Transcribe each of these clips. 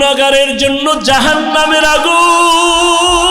গুণাগারের জন্য জাহান নামের আগুন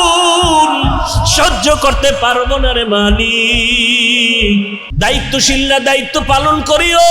সহ্য করতে পারব না রে মালিক। দায়িত্বশীলরা দায়িত্ব পালন করিও।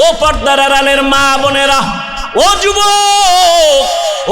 ও পর্দার আড়ালের মা বোনেরা, ও যুবক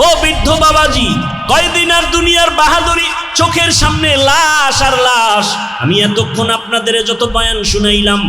ও বৃদ্ধ বাবাজি, কয়দিন আর দুনিয়ার বাহাদুরি চোখের সামনে লাশ আর লাশ। আমি এতক্ষণ আপনাদের যত বয়ান শুনাইলাম,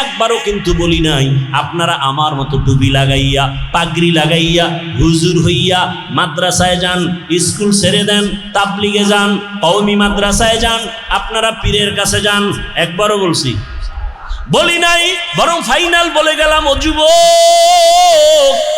একবারও কিন্তু বলি নাই, আপনারা আমার মতো টুপি লাগাইয়া, পাগড়ি লাগাইয়া, হুজুর হইয়া মাদ্রাসায় যান, স্কুল ছেড়ে দেন, তাবলিগে যান, কওমি মাদ্রাসায় যান, আপনারা পীরের কাছে যান, একবারও বলছি। বলি নাই, বরং ফাইনাল বলে গেলাম, ও যুবক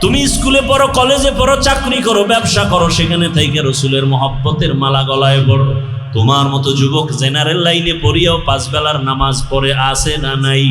তুমি স্কুলে পড়ো, কলেজে পড়ো, চাকরি করো, ব্যবসা করো, সেখানে থেকে রসুলের মহব্বতের মালা গলায় পড়ো। তোমার মতো যুবক জেনারেল লাইনে পড়িয়াও পাঁচ বেলার নামাজ পড়ে আসে না নাই?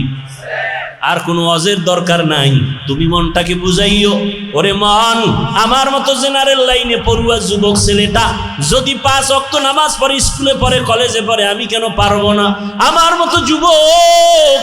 আর কোনো অজের দরকার নাই। তুমি মনটাকে বুঝাইও, ওরে মন আমার মতো জেনারেল লাইনে পড়ুয়া যুবক ছেলেটা যদি পাঁচ অক্ত নামাজ পড়ে, স্কুলে পড়ে, কলেজে পড়ে, আমি কেন পারব না? আমার মতো যুবক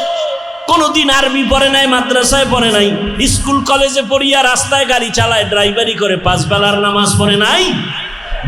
কোনোদিন আর্মি পড়ে নাই, মাদ্রাসায় পড়ে নাই, স্কুল, কলেজে পড়িয়া রাস্তায় গাড়ি চালায়, ড্রাইভারি করে পাঁচ বেলার নামাজ পড়ে নাই।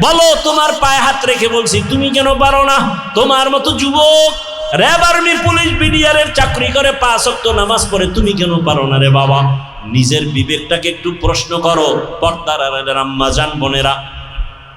বলো, তোমার পায়ে হাত রেখে বলছি, তুমি কেন পারো না? তোমার মতো যুবক, র্যাব আর্মি, পুলিশ, বিডিআরের চাকরি করে পাঁচ অক্ত নামাজ পড়ে, তুমি কেন পারো না রে বাবা? নিজের বিবেকটাকে একটু প্রশ্ন করো, পর্দার আম্মা জান বোনেরা।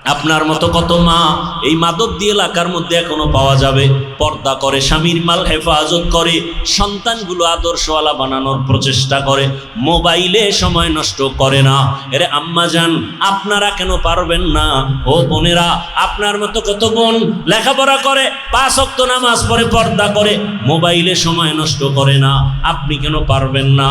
আপনার মতো কত মা এই মাদকদি এলাকার মধ্যে এখনও পাওয়া যাবে। পর্দা করে, স্বামীর মাল হেফাজত করে, সন্তানগুলো আদর্শওয়ালা বানানোর প্রচেষ্টা করে। মোবাইলে সময় নষ্ট করে না। এরে আম্মা যান, আপনারা কেন পারবেন না? ও বোনেরা, আপনার মতো কত বোন লেখাপড়া করে, পাঁচ অক্ত নামাজ পরে পর্দা করে, মোবাইলে সময় নষ্ট করে না। আপনি কেন পারবেন না?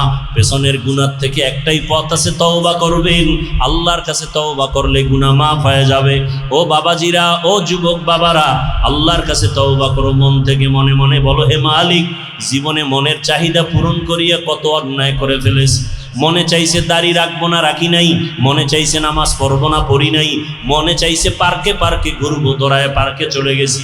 পেছনের গুনার থেকে একটাই পথ আছে, তওবা করবেন। আল্লাহর কাছে তওবা করলে গুনাহ মাফ হয়ে যাবে। ও বাবাজিরা, ও যুবক বাবারা, আল্লাহর কাছে তওবা করো। মন থেকে মনে মনে বলো, হে মালিক, জীবনে মনের চাহিদা পূরণ করিয়া কত অন্যায় করে ফেলেছি। মনে চাইছে দাড়ি রাখব না, রাখি নাই। মনে চাইছে নামাজ পড়ব না, পড়ি নাই। মনে চাইছে পার্কে পার্কে ঘুরবো, দৌড়ায় পার্কে চলে গেছি।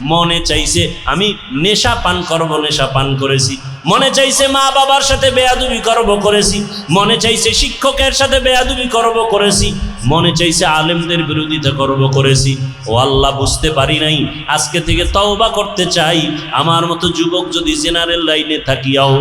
মনে চাইছে আমি নেশা পান করব, নেশা পান করেছি। মনে চাইছে মা বাবার সাথে বেয়াদুবি করব করেছি। মনে চাইছে শিক্ষকের সাথে বেয়াদুবি করব করেছি। মনে চাইছে আলেমদের বিরোধিতা করব করেছি। ও আল্লাহ বুঝতে পারি নাই। আজকে থেকে তওবা করতে চাই। আমার মতো যুবক যদি জেনারেল লাইনে থাকিয়াও,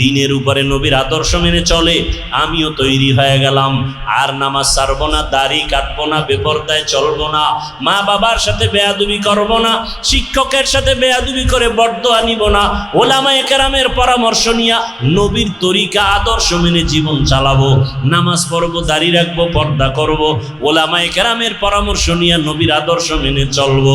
দিনের উপরে নবীর আদর্শ মেনে চলে, আমিও তৈরি হয়ে গেলাম। আর নামাজ ছাড়বো না, দাড়ি কাটবো না, বেপরদায় চলবো না, মা বাবার সাথে বেয়াদুবি করব না, শিক্ষকের সাথে বেয়াদুবি করে বড্ড আনিব না ওলামা একরামের পরামর্শ নিয়া নবীর তরিকা, আদর্শ মেনে জীবন চালাবো, নামাজ পড়ব, দাড়ি রাখব, পর্দা করব, ওলামায় কেরামের পরামর্শ নিয়া নবীর আদর্শ মেনে চলবো।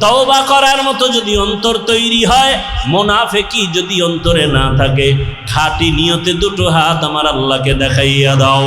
তওবা করার মতো যদি অন্তর তৈরি হয়, মোনাফেকি যদি অন্তরে না থাকে, খাটি নিয়তে দুটো হাত আমার আল্লাহকে দেখাইয়া দাও।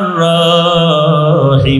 الراحمين.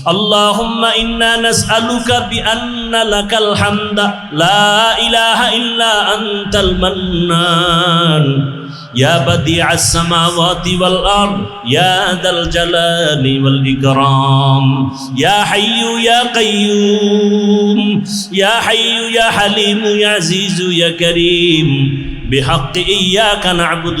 اللهم إنا نسألك بأن لك الحمد. لا إله إلا أنت المنان. يا بديع السماوات والأرض. يا ذا الجلال والإكرام. يا حي يا قيوم. يا حي يا حليم يا عزيز يا كريم. بحق إياك نعبد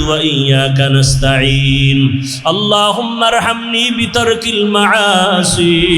وإياك نستعين اللهم ارحمني بترك المعاصي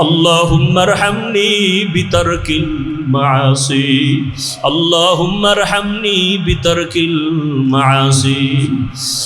اللهم ارحمني بترك المعاصي اللهم ارحمني بترك المعاصي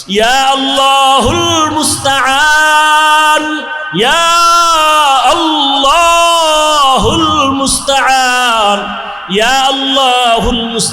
يا الله المستعان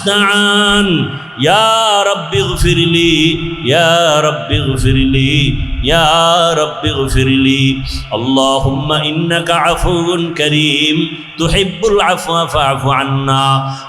المستعان يا رب اغفر لي يا رب اغفر لي يا رب اغفر لي. اللهم إنك عفو كريم تحب العفو فاعف عنا.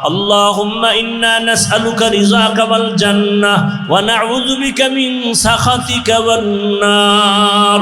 اللهم إنا نسألك رزاك والجنة ونعوذ بك من سخطك والنار.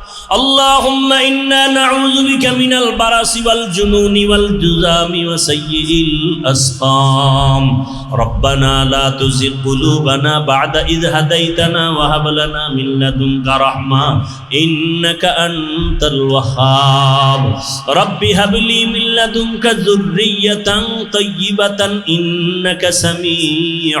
اللهم إنا نعوذ بك من البرص والجنون والجذام وسيء الأسقام ربنا لا تزغ قلوبنا بعد إذ هديتنا وهب لنا من لدنك رحمة إنك أنت الوهاب رب هب لي من لدنك ذرية طيبة إنك سميع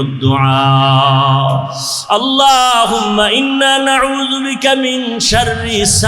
الدعاء اللهم إنا نعوذ بك من شر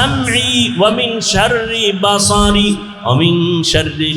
সামঈ ওয়া মিন শাররি বাসারি ওয়া মিন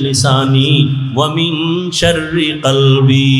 লিসানি ওয়া মিন কলবি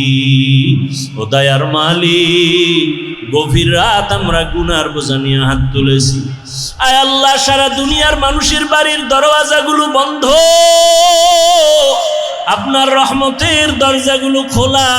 ও দয়ার মালিক, গভীর রাত আমরা গুনার বোঝা নিয়ে হাত তুলেছি। আয় আল্লাহ, সারা দুনিয়ার মানুষের বাড়ির দরওয়াজাগুলো বন্ধ। আপনার রহমতের দরজাগুলো খোলা।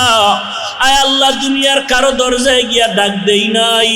আয় আল্লাহ, দুনিয়ার কারও দরজায় গিয়া ডাক দেই নাই।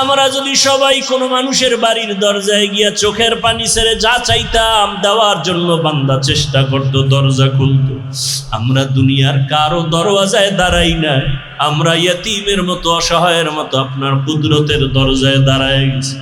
আমরা যদি সবাই কোনো মানুষের বাড়ির দরজায় গিয়া চোখের পানি ছেড়ে যা চাইতাম, দেওয়ার জন্য বান্দা চেষ্টা করত, দরজা খুলত। আমরা দুনিয়ার কারও দরওয়াজায় দাঁড়াই না আমরা ইয়তিমের মতো, অসহায়ের মতো আপনার কুদরতের দরজায় দাঁড়ায় গেছি।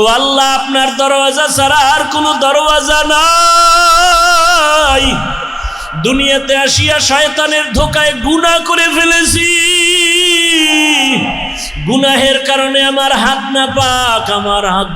ও আল্লাহ, আপনার দরওয়াজা ছাড়া আর কোনো দরওয়াজা নাই। দুনিয়াতে আসিয়া শয়তানের ধোকায় গুনাহ করে ফেলেছি। গুনাহের কারণে আমার হাত না পাক, আমার হাত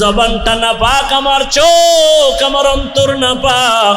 জবানটা না পাক, আমার চোখ, আমার অন্তর না পাক।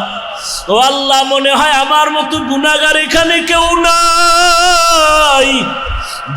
ও আল্লাহ, মনে হয় আমার মতো গুনাগার এখানে কেউ নাই।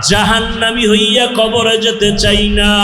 জাহান্নামি হইয়া কবরে যেতে চাই না।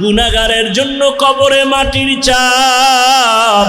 গুনাগারের জন্য কবরে মাটির চাপ।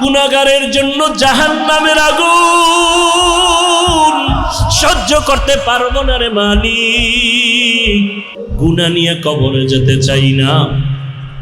গুনাগারের জন্য জাহান্নামের আগুন। সহ্য করতে পারব না রে মালিক। গুনা নিয়ে কবরে যেতে চাই না।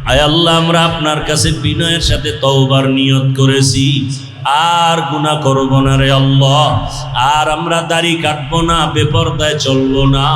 আয় আল্লাহ, আমরা আপনার কাছে বিনয়ের সাথে তওবার নিয়ত করেছি। আর গুনাহ করব না রে আল্লাহ। আর আমরা দাড়ি কাটবো না, বেপরদায় চলবো না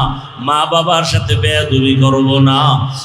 মা বাবার সাথে বেয়াদুবি করব না,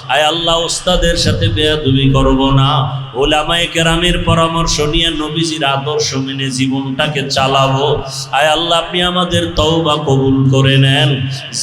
আয় আল্লাহ ওস্তাদের সাথে বেয়াদুবি করব না। ওলামায়ে কেরামের পরামর্শ নিয়ে নবীজির আদর্শ মেনে জীবনটাকে চালাবো। আয় আল্লাহ, আপনি আমাদের তওবা কবুল করে নেন।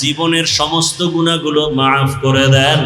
জীবনের সমস্ত গুণাগুলো মাফ করে দেন।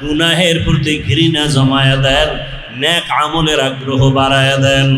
গুনাহের প্রতি ঘৃণা জমায়া দেন। নেক আমলের আগ্রহ বাড়ায় দেন।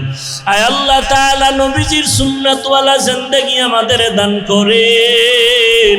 আয় আল্লাহ তাআলা নবীজির সুন্নাতওয়ালা জিন্দেগি আমাদের দান করেন।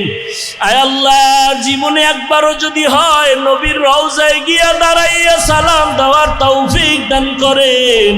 আয় আল্লাহ, জীবনে একবারও যদি হয় নবীর রওজায় গিয়া দাঁড়াইয়া সালাম দেওয়ার তৌফিক দান করেন।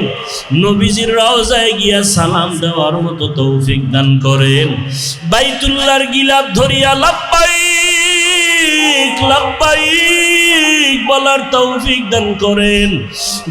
নবীজির রওজায় গিয়া সালাম দেওয়ার মতো তৌফিক দান করেন। বাইতুল্লাহর গিলাপ ধরিয়া লাব্বাইক লাব্বাইক। বলার তৌফিক দান করেন।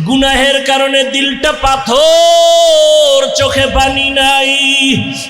গুনাহের কারণে দিলটা পাথর, চোখে পানি নাই।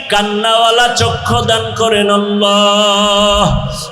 কান্নাওয়ালা চক্ষু দান করেন আল্লাহ।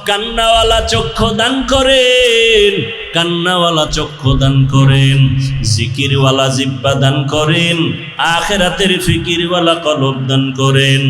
কান্নাওয়ালা চক্ষু দান করেন। কান্নাওয়ালা চক্ষু দান করেন, জিকিরওয়ালা জিব্বা দান করেন, আখেরাতের ফিকিরওয়ালা কলব দান করেন।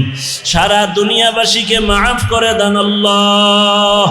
সারা দুনিয়াবাসীকে মাফ করে দান আল্লাহ।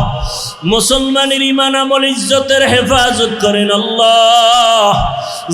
মুসলমানের ইমান আমল ইজ্জতের হেফাজত করেন আল্লাহ।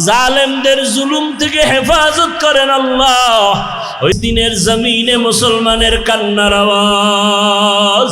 জালেমদের জুলুম থেকে হেফাজত করেন আল্লাহ। ওই দিনের জমিনে মুসলমানের কান্নার আওয়াজ।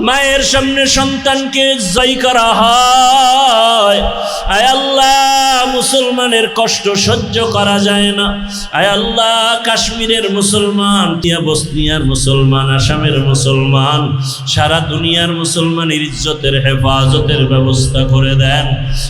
মায়ের সামনে সন্তানকে জয় করা হয়। আয় আল্লাহ, মুসলমানের কষ্ট সহ্য করা যায় না। আয় আল্লাহ, কাশ্মীরের মুসলমান, টিয়া বসনিয়ার মুসলমান, আসামের মুসলমান, সারা দুনিয়ার মুসলমানের ইজ্জতের হেফাজতের ব্যবস্থা করে দেন।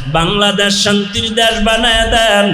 বাংলাদেশ শান্তির দেশ বানায় দেন।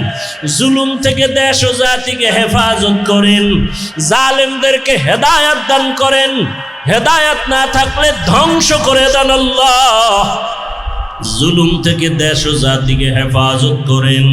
জুলুম থেকে দেশ ও জাতিকে হেফাজত করেন। জালেমদেরকে হেদায়াত দান করেন। হেদায়াত না থাকলে ধ্বংস করে দেন আল্লাহ। জুলুম থেকে দেশ ও জাতিকে হেফাজত করেন।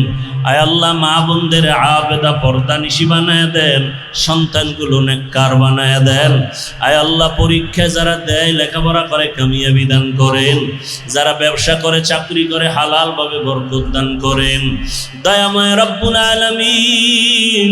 আয় আল্লাহ, মা বোনদের আবেদা পর্দা নিশি বানায় দেন, সন্তানগুলো নেককার বানায় দেন। আয় আল্লাহ, পরীক্ষায় যারা দেয়, লেখাপড়া করে, কামিয়াবি দান করেন। যারা ব্যবসা করে, চাকরি করে, হালালভাবে বরকত দান করেন। দয়াময় রব্বুল আলামিন,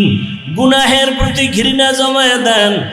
গুনাহের প্রতি ঘৃণা জমায় দেন।